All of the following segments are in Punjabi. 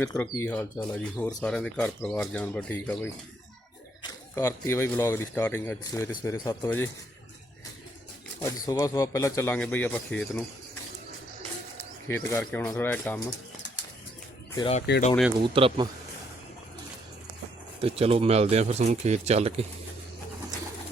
ਮਿੱਤਰੋ, ਕੀ ਹਾਲ ਚਾਲ ਆ ਜੀ? ਹੋਰ ਸਾਰਿਆਂ ਦੇ ਘਰ ਪਰਿਵਾਰ, ਜਾਨਵਰ ਠੀਕ ਆ ਬਾਈ? ਕਰਤੀ ਆ ਬਾਈ ਵਲੌਗ ਦੀ ਸਟਾਰਟਿੰਗ ਅੱਜ ਸਵੇਰੇ ਸਵੇਰੇ 7 ਵਜੇ। ਅੱਜ ਸਵੇਰ ਸਵੇਰ ਪਹਿਲਾਂ ਚੱਲਾਂਗੇ ਬਈ ਆਪਾਂ ਖੇਤ ਨੂੰ। ਖੇਤ ਕਰਕੇ ਆਉਣਾ ਥੋੜਾ ਜਿਹਾ ਕੰਮ। ਫਿਰ ਆ ਕੇ ਡਾਉਣੇ ਆ ਕਬੂਤਰ ਆਪਾਂ। ਤੇ ਚਲੋ ਮਿਲਦੇ ਆ ਫਿਰ ਤੁਹਾਨੂੰ ਖੇਤ ਚੱਲ ਕੇ।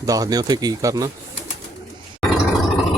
ਦੱਸਦੇ ਆ ਉੱਥੇ ਕੀ ਕਰਨਾ।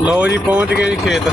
ਲਓ ਜੀ, ਪਹੁੰਚ ਗਏ ਜੀ ਖੇਤ।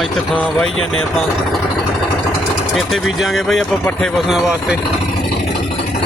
ਅੱਜ ਤੇ ਥਾਂ ਵਾਈ ਜਾਂਦੇ ਆਪਾਂ। ਇੱਥੇ ਬੀਜਾਂਗੇ ਬਈ ਆਪਾਂ ਪੱਠੇ ਪਸ਼ੂਆਂ ਵਾਸਤੇ।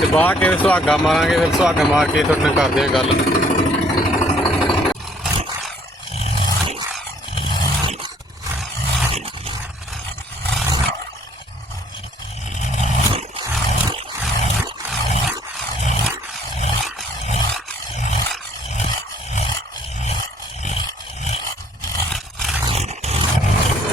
ਤੇ ਬਾਹਰ ਕੇ ਸੁਹਾਗਾ ਮਾਰਾਂਗੇ, ਫਿਰ ਸੁਹਾਗਾ ਮਾਰ ਕੇ ਤੁਹਾਡੇ ਨਾਲ ਕਰਦੇ ਆ ਗੱਲ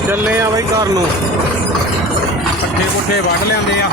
ਚੱਲੇ ਆ ਬਈ ਘਰ ਨੂੰ ਪੱਠੇ ਪੁੱਠੇ ਵੱਢ ਲਿਆਂਦੇ ਆ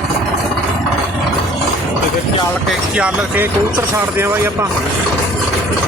ਤੇ ਫਿਰ ਚੱਲ ਕੇ ਚੱਲ ਕੇ ਕਬੂਤਰ ਛੱਡਦੇ ਆ ਬਾਈ ਆਪਾਂ।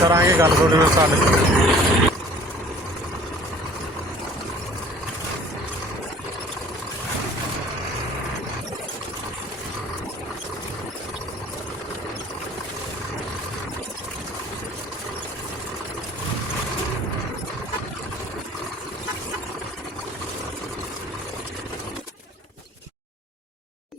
ਕਰਾਂਗੇ ਗੱਲ ਤੁਹਾਡੇ ਨਾਲ ਕੱਲ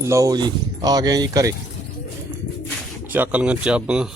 ਲਓ ਜੀ, ਆ ਗਏ ਜੀ ਘਰੇ। ਚੱਕ ਲੀਆਂ ਚਾਬੀਆਂ।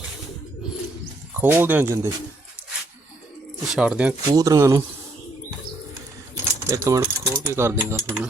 ਖੋਲਦੇ ਆ ਜਿੰਦੇ। ਤੇ ਛੱਡਦੇ ਆ ਕਬੂਤਰਾਂ ਨੂੰ। ਇੱਕ ਮਿੰਟ ਖੋਲ ਕੇ ਕਰ ਦੇਗਾ ਤੁਹਾਨੂੰ।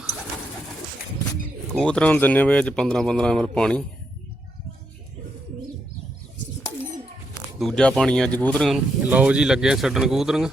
ਕਬੂਤਰਾਂ ਨੂੰ ਦਿੰਨੇ ਵੇ ਅੱਜ 15 15 ml ਪਾਣੀ। ਦੂਜਾ ਪਾਣੀ ਅੱਜ ਕੂਤਰੀਆਂ ਨੂੰ। ਲਓ ਜੀ, ਲੱਗਿਆ ਛੱਡਣ ਕਬੂਤਰਾਂ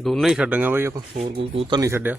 ਦੋਨੇ ਹੀ ਛੱਡੀਆਂ ਬਾਈ ਆਪਾਂ। ਹੋਰ ਕੋਈ ਕੂਤਰ ਨਹੀਂ ਛੱਡਿਆ।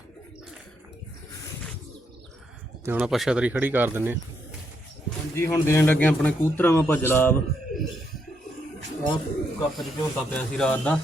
ਤੇ ਹੁਣ ਆਪਾਂ ਛਤਰੀ ਖੜੀ ਕਰ ਦਿੰਨੇ ਹਾਂਜੀ ਹੁਣ ਦੇਣ ਲੱਗੇ ਆਂ ਆਪਣੇ ਕੂਤਰਾਂ ਨੂੰ ਆਪਾਂ ਜਲਾਬ ਆਹ ਕੱਪ ਚ ਝੋਂਦਾ ਪਿਆ ਸੀ ਰਾਤ ਦਾ।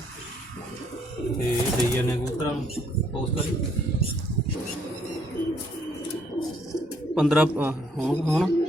ਤੇ ਦੇਈ ਜਾਂਦੇ ਕੂਤਰਾਂ ਨੂੰ। ਪੋਸਟ ਕਰੀ। 15 ਅਹ, ਹੁਣ ਹੁਣ।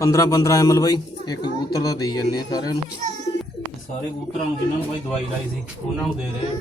15 15 ਐਮਐਲ ਬਾਈ। ਇੱਕ ਕਬੂਤਰ ਦਾ ਦੇਈ ਜਾਂਦੇ ਆ ਸਾਰਿਆਂ ਨੂੰ। ਸਾਰੇ ਕਬੂਤਰਾਂ ਨੂੰ ਜਿਨ੍ਹਾਂ ਨੂੰ ਬਾਈ ਦਵਾਈ ਲਾਈ ਸੀ ਉਹਨਾਂ ਨੂੰ ਦੇ ਰਹੇ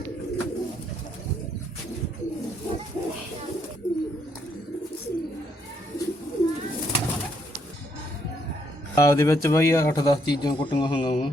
ਆਪਦੇ ਵਿੱਚ ਬਾਈ 8-10 ਚੀਜ਼ਾਂ ਕੁੱਟੀਆਂ ਹੋਈਆਂ ਵਾ।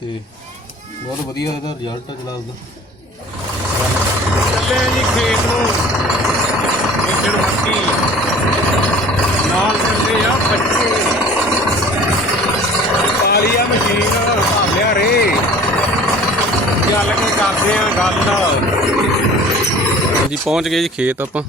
ਤੇ ਬਹੁਤ ਵਧੀਆ ਇਹਦਾ ਰਿਜ਼ਲਟ ਆ ਜਲਾਬ ਦਾ। ਚੱਲੇ ਜੀ ਖੇਤ ਨੂੰ। ਇੱਧਰ ਮੱਕੀ ਨਾਲ ਚੱਲੇ ਆ ਬੱਚੇ। ਕਾਲੀਆ ਮਸ਼ੀਨ ਭਾਲਿਆ ਰੇ ਚੱਲ ਕੇ ਕਰਦੇ ਆ ਗੱਲ। ਜੀ ਪਹੁੰਚ ਗਏ ਜੀ ਖੇਤ ਆਪਾਂ।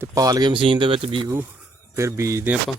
ਤੇ ਪਾਲ ਗਏ ਮਸ਼ੀਨ ਦੇ ਵਿੱਚ ਬੀਜੂ ਫਿਰ ਬੀਜਦੇ ਆਪਾਂ।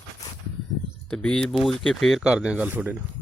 ਤੇ ਬੀਜ ਬੂਜ ਕੇ ਫੇਰ ਕਰਦੇ ਆ ਗੱਲ ਤੁਹਾਡੇ ਨਾਲ।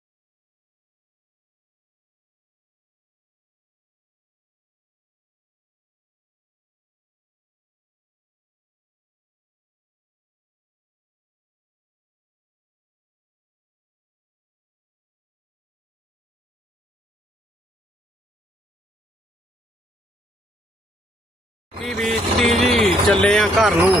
ਕੀ ਬੀਜਤੀ ਜੀ, ਚੱਲੇ ਆ ਘਰ ਨੂੰ।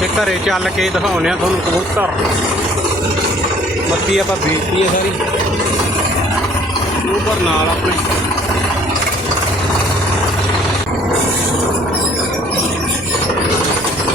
ਤੇ ਘਰੇ ਚੱਲ ਕੇ ਦਿਖਾਉਨੇ ਆ ਤੁਹਾਨੂੰ ਕਬੂਤਰ। ਮੱਕੀ ਆਪਾਂ ਬੀਜਤੀ ਹੈ ਸਾਰੀ। ਕਬੂਤਰ ਨਾਲ ਆਪਣੇ।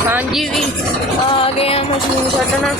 ਹਾਂਜੀ ਵੀ ਆ ਗਏ ਆ ਮਸ਼ੀਨ ਛੱਡਣਾ।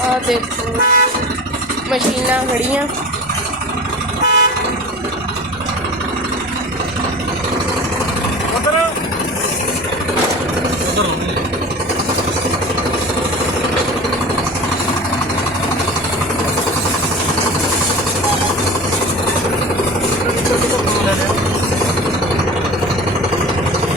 ਆ ਦੇਖੋ, ਮਸ਼ੀਨਾਂ ਖੜੀਆਂ।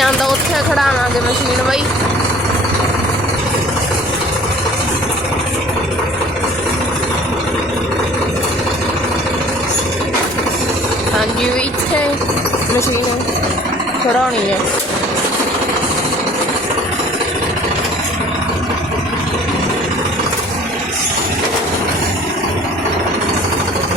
ਆਂਦਾ ਉੱਥੇ ਖੜਾਵਾਂਗੇ ਮਸ਼ੀਨ ਬਈ ਹਾਂਜੀ ਇੱਥੇ ਮਸ਼ੀਨ ਖੜਾਉਣੀ ਹੈ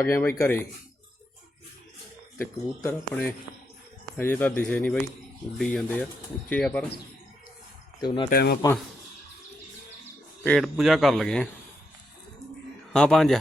ਆ ਗਏ ਆ ਬਾਈ ਘਰੇ। ਤੇ ਕਬੂਤਰ ਆਪਣੇ ਹਜੇ ਤਾਂ ਦਿਸੇ ਨਹੀਂ ਬਾਈ ਉੱਡੀ ਜਾਂਦੇ ਆ ਉੱਚੇ ਆ ਪਰ। ਤੇ ਉਹਨਾਂ ਟਾਈਮ ਆਪਾਂ ਪੇਟ ਪੂਜਾ ਕਰ ਲਗੇ ਆ। ਹਾਂ ਪੰਜ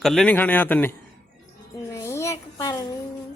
ਕੱਲੇ ਨਹੀਂ ਖਾਣੇ ਆ ਤੰਨੇ ਨਹੀਂ ਇੱਕ ਪਰਮ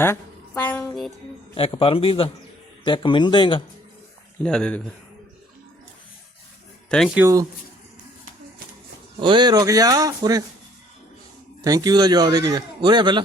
ਹੈ? ਪਰਮਵੀਰ। ਇੱਕ ਪਰਮਵੀਰ ਦਾ ਤੇ ਇੱਕ ਮੈਨੂੰ ਦੇਗਾ? ਲਿਆ ਦੇ ਦੇ ਫਿਰ। ਥੈਂਕ ਯੂ ਓਏ ਰੁਕ ਜਾ ਉਰੇ। ਥੈਂਕ ਯੂ ਦਾ ਜਵਾਬ ਦੇ ਕੇ ਜਾ। ਉਰੇ ਆ ਪਹਿਲਾਂ।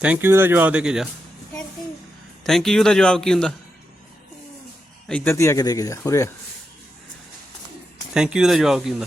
ਥੈਂਕ ਯੂ ਦਾ ਜਵਾਬ ਦੇ ਕੇ ਜਾ। ਥੈਂਕ ਯੂ ਦਾ ਜਵਾਬ ਕੀ ਹੁੰਦਾ? ਇੱਧਰ ਦੀ ਆ ਕੇ ਦੇ ਕੇ ਜਾ। ਉਰੇ ਆ। ਥੈਂਕ ਯੂ ਦਾ ਜਵਾਬ ਕੀ ਹੁੰਦਾ?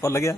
ਭੁੱਲ ਗਿਆ।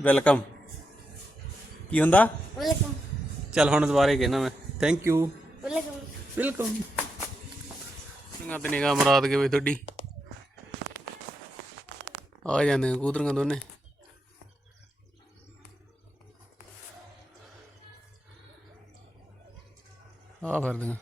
ਵੈਲਕਮ ਕੀ ਹੁੰਦਾ? ਵੈਲਕਮ ਚੱਲ ਹੁਣ ਦੁਬਾਰੇ ਕਹਿਣਾ ਮੈਂ। ਥੈਂਕ ਯੂ ਵੈਲਕਮ ਵੈਲਕਮ ਨਿਗਾਹ ਤੇ ਨਿਗਾਹ ਮਰਾਦ ਕੇ ਵੀ ਤੁਹਾਡੀ। ਆ ਜਾਂਦੇ ਨੇ ਕੂਤਰੀਆਂ ਦੋਨੇ ਆ ਫਿਰਦੀਆਂ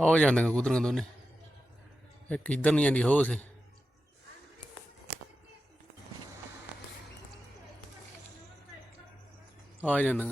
ਆ ਜਾਂਦੀਆਂ ਕੂਤਰੀਆਂ ਦੋਨੇ ਇੱਕ ਇੱਧਰ ਨੂੰ ਜਾਂਦੀ ਹੋ ਸੇ ਆ ਜਾਂਦਾ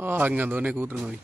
ਆ ਗਈਆਂ ਦੋਨੇ ਕਬੂਤਰੀਆਂ ਵੀ।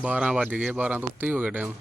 12 ਵੱਜ ਗਏ 12 ਤੋਂ ਉੱਤੇ ਹੀ ਹੋ ਗਿਆ ਟਾਈਮ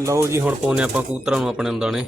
ਲਓ ਜੀ, ਹੁਣ ਪਾਉਨੇ ਆਪਾਂ ਕੂਤਰਾਂ ਨੂੰ ਆਪਣੇ ਦਾਣੇ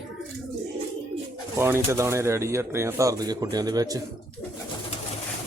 ਪਾਣੀ ਤੇ ਦਾਣੇ ਰੈਡੀ ਆ, ਟਰੇਆਂ ਧਰ ਦਈਏ ਖੁੱਡਿਆਂ ਦੇ ਵਿੱਚ।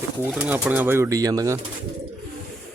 ਤੇ ਕਬੂਤਰੀਆਂ ਆਪਣੀਆਂ ਬਾਈ ਉੱਡੀ ਜਾਂਦੀਆਂ।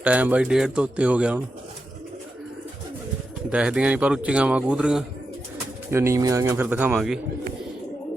ਟਾਈਮ ਬਾਈ ਡੇਢ ਤੋਂ ਉੱਤੇ ਹੋ ਗਿਆ ਹੁਣ। ਦੇਖਦੀਆਂ ਨਹੀਂ ਪਰ ਉੱਚੀਆਂ ਵਾ ਕੂਤਰੀਆਂ ਜੋ ਨੀਵੀਆਂ ਆ ਗਈਆਂ, ਫਿਰ ਦਿਖਾਵਾਂਗੇ।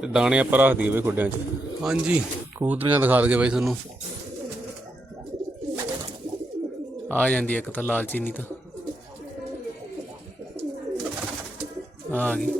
ਤੇ ਦਾਣੇ ਆਪਾਂ ਰੱਖ ਦਈਏ ਬਈ ਖੁੱਡਿਆਂ 'ਚ। ਹਾਂਜੀ। ਕਬੂਤਰੀਆਂ ਦਿਖਾ ਦਈਏ ਬਾਈ ਤੁਹਾਨੂੰ। ਆ ਜਾਂਦੀ ਇੱਕ ਤਾਂ ਲਾਲ ਚੀਨੀ ਤਾਂ। ਆ ਗਈ।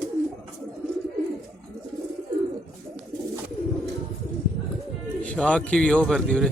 ਸ਼ਾਖੀ ਵੀ ਉਹ ਫਿਰਦੀ ਉਰੇ।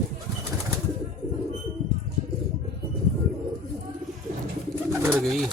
ਉੱਧਰ ਗਈ।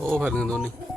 ਉਹ ਫਿਰਦੀਆਂ ਦੋਨੇ।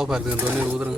ਆਹ ਫਿਰਦੀਆਂ ਦੋਨੇ ਕਬੂਤਰਾਂ।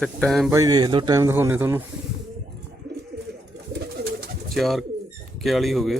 ਤੇ ਟਾਈਮ ਭਾਈ ਵੇਖ ਲਓ ਟਾਈਮ ਦਿਖਾਉਨੇ ਤੁਹਾਨੂੰ। 4 41 ਹੋ ਗਏ।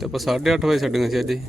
ਤੇ ਆਪਾਂ 8:30 ਵਜੇ ਛੱਡੀਆਂ ਸੀ ਅੱਜ। ਇਹ।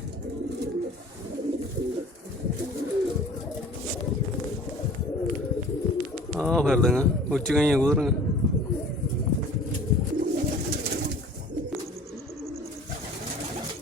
ਆਹ ਫਿਰਦੀਆਂ ਉੱਚੀਆਂ ਹੀ ਆ ਕਬੂਤਰਾਂ।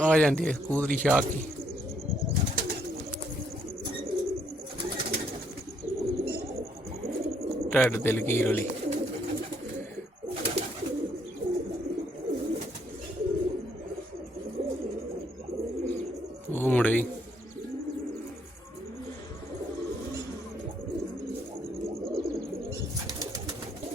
ਆ ਜਾਂਦੀ ਹੈ ਕਬੂਤਰੀ ਸ਼ਾਖ ਕੀ ਢੱਡ ਤੇ ਲਕੀਰ ਵਾਲੀ। ਉਹ ਮੁੜੇ ਈ।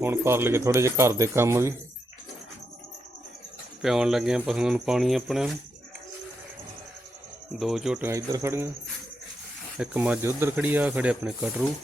ਹੁਣ ਕਰ ਲਈਏ ਥੋੜੇ ਜਿਹੇ ਘਰ ਦੇ ਕੰਮ ਵੀ। ਪਿਆਉਣ ਲੱਗੇ ਆ ਪਸ਼ੂਆਂ ਨੂੰ ਪਾਣੀ ਆਪਣੇ ਦੋ ਝੋਟੀਆਂ ਇੱਧਰ ਖੜੀਆਂ, ਇੱਕ ਮੱਝ ਉੱਧਰ ਖੜੀ ਆ ਖੜੇ ਆਪਣੇ ਕਟਰੂ।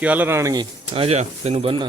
ਚੱਲ ਰਾਣਗੀ ਆ ਜਾ, ਤੈਨੂੰ ਬੰਨਾ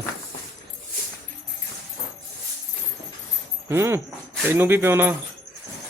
ਹੂੰ, ਤੈਨੂੰ ਵੀ ਪਿਉਣਾ।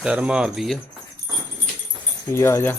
ਸਿਰ ਮਾਰਦੀ ਆ। ਵੀ ਆ ਜਾ।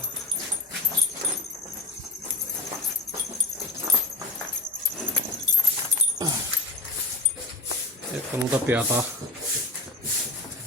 ਇੱਕ ਨੂੰ ਤਾਂ। ਪਿਆਤਾ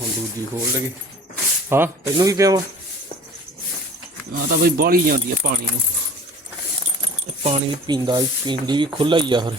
ਹੁਣ ਦੂਜੀ ਖੋਲ ਲਗੇ ਹਾਂ? ਤੈਨੂੰ ਵੀ? ਪਿਆਵਾ ਆ ਤਾਂ ਬਈ ਬਾਲੀ ਜਾਂਦੀ ਆ ਪਾਣੀ ਨੂੰ। ਤੇ ਪਾਣੀ ਵੀ ਪੀਂਦਾ ਹੀ ਪੀਂਦੀ ਵੀ ਖੁੱਲਾ ਹੀ ਆ ਹਰ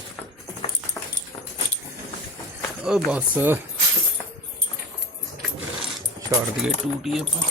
ਓ ਬਸ। ਛੱਡ ਦਈਏ। ਟੂਟੀ ਆਪਾਂ।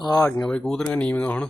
ਆ ਗਈਆਂ ਬਈ ਕੂਤਰੀਆਂ ਨੀਵੀਆਂ ਹੁਣ।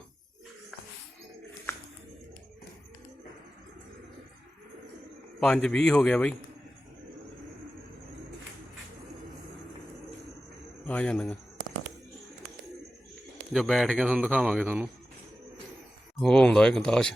ਪੰਜ 20 ਹੋ ਗਿਆ ਬਈ। ਆ ਜਾਂਦੀਆਂ। ਜੋ ਬੈਠ ਕੇ ਤੁਹਾਨੂੰ ਦਿਖਾਵਾਂਗੇ ਤੁਹਾਨੂੰ। ਉਹ ਆਉਂਦਾ ਹੈ? ਗੰਤਾਸ਼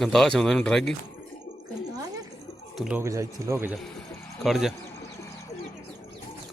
ਗੰਤਾਸ਼ ਆਉਂਦਾ ਇਹਨੂੰ ਡਰੈਗੀ। ਤੂੰ ਲੋਕ ਜਾ ਇੱਥੇ ਲੋਕ ਜਾ। ਕੱਢ ਜਾ।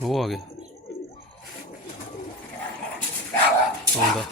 ਉਹ ਆ ਗਿਆ। ਆਉਂਦਾ।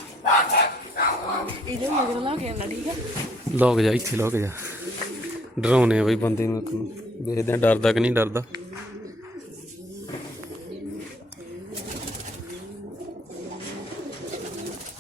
ਇਹਦੇ ਮਗਰ ਲਾ ਕੇ ਆਣਾ ਠੀਕ ਆ? ਲੋਕ ਜਾ ਇੱਥੇ ਲੋਕ ਜਾ। ਡਰਾਉਨੇ ਆ ਬਈ ਬੰਦੇ ਨੂੰ ਇੱਕ ਨੂੰ। ਦੇਖਦੇ ਆ, ਡਰਦਾ ਕਿ ਨਹੀਂ ਡਰਦਾ।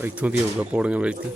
ਇੱਥੋਂ ਦੀ ਹੋਊਗਾ ਪੌੜੀਆਂ ਵਿੱਚ ਤੇ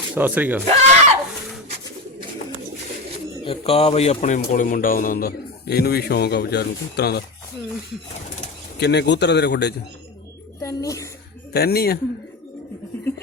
ਸਤਿ ਸ੍ਰੀ ਅਕਾਲ। ਇੱਕ ਆ ਬਈ ਆਪਣੇ ਕੋਲੇ ਮੁੰਡਾ ਆਉਂਦਾ ਹੁੰਦਾ। ਇਹਨੂੰ ਵੀ ਸ਼ੌਂਕ ਆ ਵਿਚਾਰ ਨੂੰ ਕਬੂਤਰਾਂ ਦਾ। ਕਿੰਨੇ ਕਬੂਤਰ ਆ ਤੇਰੇ ਖੁੱਡੇ 'ਚ? ਤੈਨੂੰ ਤਿੰਨ ਆ?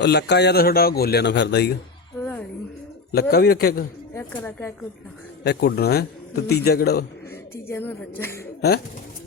ਉਹ ਲੱਕਾ ਜਾਂ ਤਾਂ ਤੁਹਾਡਾ ਗੋਲਿਆਂ ਨਾਲ ਫਿਰਦਾ ਹੀਗਾ। ਪਤਾ ਨਹੀਂ। ਲੱਕਾ ਵੀ ਰੱਖਿਆ ਇੱਕ? ਇੱਕ ਰੱਖਿਆ ਕੁੱਤਾ ਇੱਕ ਉੱਡਣਾ ਹੈ? ਤੇ ਤੀਜਾ ਕਿਹੜਾ ਵਾ? ਤੀਜਾ ਨੂੰ ਬੱਚਾ। ਹੈ?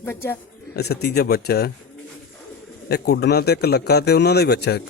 ਬੱਚਾ। ਅੱਛਾ ਤੀਜਾ ਬੱਚਾ ਹੈ। ਇੱਕ ਉੱਡਣਾ ਤੇ ਇੱਕ ਲੱਕਾ ਤੇ ਉਹਨਾਂ ਦਾ ਹੀ ਬੱਚਾ ਇੱਕ।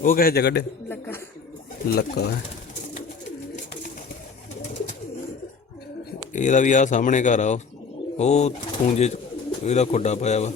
ਉਹ ਕਿਹੇ ਜਗ੍ਹਾ ਕੱਢਿਆ? ਲੱਕਾ। ਲੱਕਾ ਹੈ। ਇਹਦਾ ਵੀ ਆ ਸਾਹਮਣੇ ਘਰ ਆ ਉਹ। ਉਹ ਖੂੰਜੇ ਚ ਇਹਦਾ ਖੁੱਡਾ ਪਾਇਆ ਵਾ।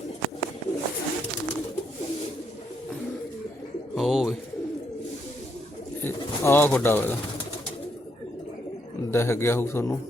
ਉਹ ਵੇ। ਆ ਖੁੱਡਾ ਵਾ ਦੇਖ ਗਿਆ ਹੋ ਸਾਨੂੰ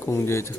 ਖੂੰਜੇ ਚ।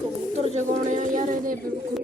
ਕਬੂਤਰ ਜਗਾਉਣੇ ਆ ਯਾਰ ਇਹਦੇ ਬਿਲਕੁਲ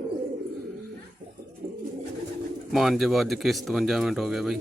5 ਵੱਜ ਕੇ 57 ਮਿੰਟ ਹੋ ਗਏ ਬਈ।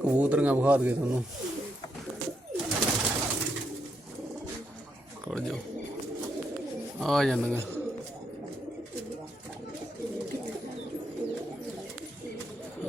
ਕਬੂਤਰੀਆਂ ਵਿਖਾ ਦਈਏ ਤੁਹਾਨੂੰ। ਖੜ ਜਾਓ। ਆ ਜਾਂਦੀਆਂ।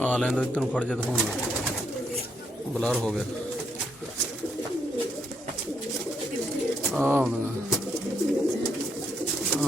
ਆ ਲੈਂਦਾ ਇੱਧਰ ਨੂੰ ਖੜ ਜਾ ਦਿਖਾਉਣਾ ਬਲਰ ਹੋ ਗਿਆ। ਆ ਆਉਂਦੀਆਂ।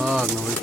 ਆ ਆ ਬਈ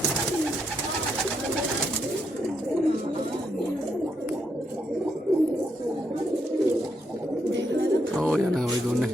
ਹੋ ਜਾਣਾ ਬਈ ਦੋਨੇ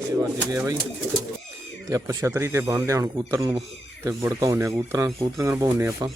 ਇਹ ਵੱਜ ਗਿਆ ਬਈ। ਤੇ ਆਪਾਂ ਛਤਰੀ ਤੇ ਬੰਨਦੇ ਹਾਂ ਹੁਣ ਕੂਤਰ ਨੂੰ ਤੇ ਬੜਕਾਉਂਦੇ ਆ ਕੂਤਰਾਂ ਕੂਤਰੀਆਂ ਨੂੰ ਭਾਉਂਦੇ ਆਪਾਂ।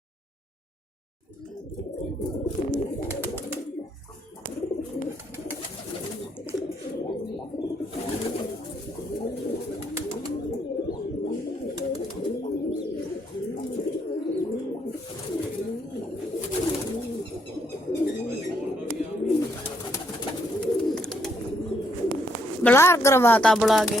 ਬਲਾਰ ਕਰਵਾਤਾ ਬੁਲਾ ਕੇ।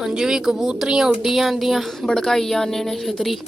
ਹਾਂਜੀ ਵੀ ਕਬੂਤਰੀਆਂ ਉੱਡੀ ਜਾਂਦੀਆਂ ਭੜਕਾਈ ਜਾਂਦੇ ਨੇ ਛਤਰੀ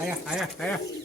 哎呀哎呀哎呀。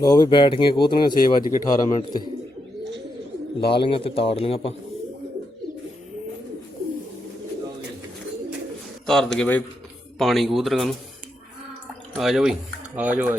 ਲੋ ਵੀ ਬੈਠ ਗਏ ਕਬੂਤਰੀਆਂ 6 ਵੱਜ ਕੇ 18 ਮਿੰਟ ਤੇ। ਲਾ ਲਈਆਂ ਤੇ ਤਾੜ ਲਈਆਂ ਆਪਾਂ। ਧਰ ਦਗੇ ਬਈ ਪਾਣੀ ਕਬੂਤਰੀਆਂ ਨੂੰ। ਆ ਜਾਓ ਬਈ ਆ ਆ ਜਾਓ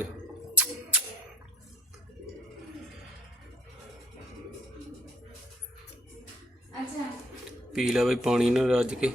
ਪੀ ਲਿਆ ਬਈ ਪਾਣੀ ਨਾਲ ਰੱਜ ਕੇ।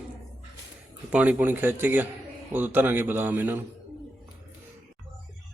ਪਾਣੀ ਪੂਣੀ ਖਿੱਚ ਗਿਆ ਉਦੋਂ ਧਰਾਂਗੇ ਬਦਾਮ ਇਹਨਾਂ ਨੂੰ।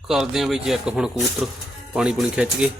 ਕਰਦੇ ਆਂ ਬਈ ਚੈੱਕ ਹੁਣ ਕਬੂਤਰ ਪਾਣੀ ਪੂਣੀ ਖਿੱਚ ਕੇ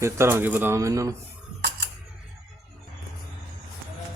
ਫਿਰ ਧਰਾਂਗੇ ਬਦਾਮ ਇਹਨਾਂ ਨੂੰ।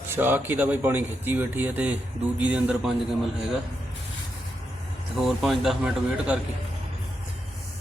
ਸ਼ਾਕੀ ਦਾ ਬਈ ਪਾਣੀ ਖਿੱਚੀ ਬੈਠੀ ਹੈ ਤੇ ਦੂਜੀ ਦੇ ਅੰਦਰ 5 ਕਮਲ ਹੈਗਾ। ਤੇ ਹੋਰ 5-10 ਮਿੰਟ ਵੇਟ ਕਰਕੇ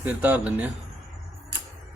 ਫਿਰ ਧਰ ਦਿੰਨੇ ਆ।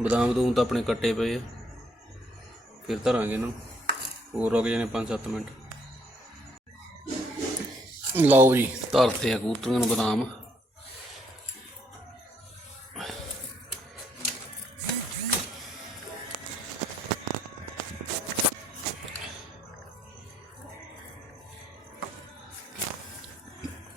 ਬਦਾਮ ਦੂੰ ਤਾਂ ਆਪਣੇ ਕੱਟੇ ਪਏ ਆ। ਫਿਰ ਧਰਾਂਗੇ ਇਹਨਾਂ ਨੂੰ। ਹੋਰ ਰੁਕ ਜਾਣੇ 5-7 ਮਿੰਟ। ਲਓ ਜੀ, ਧਰਤੇ ਆ ਕਬੂਤਰਾਂ ਨੂੰ ਬਦਾਮ।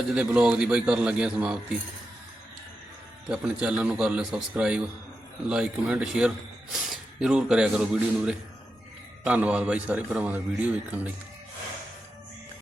ਅੱਜ ਦੇ ਬਲੌਗ ਦੀ ਬਾਈ ਕਰਨ ਲੱਗੇ ਆ ਸਮਾਪਤੀ। ਤੇ ਆਪਣੇ ਚੈਨਲ ਨੂੰ ਕਰ ਲਿਓ ਸਬਸਕ੍ਰਾਈਬ ਲਾਈਕ ਕਮੈਂਟ ਸ਼ੇਅਰ ਜ਼ਰੂਰ ਕਰਿਆ ਕਰੋ ਵੀਡੀਓ ਨੂੰ ਵੀਰੇ। ਧੰਨਵਾਦ ਬਾਈ ਸਾਰੇ ਭਰਾਵਾਂ ਦਾ ਵੀਡੀਓ ਵੇਖਣ ਲਈ।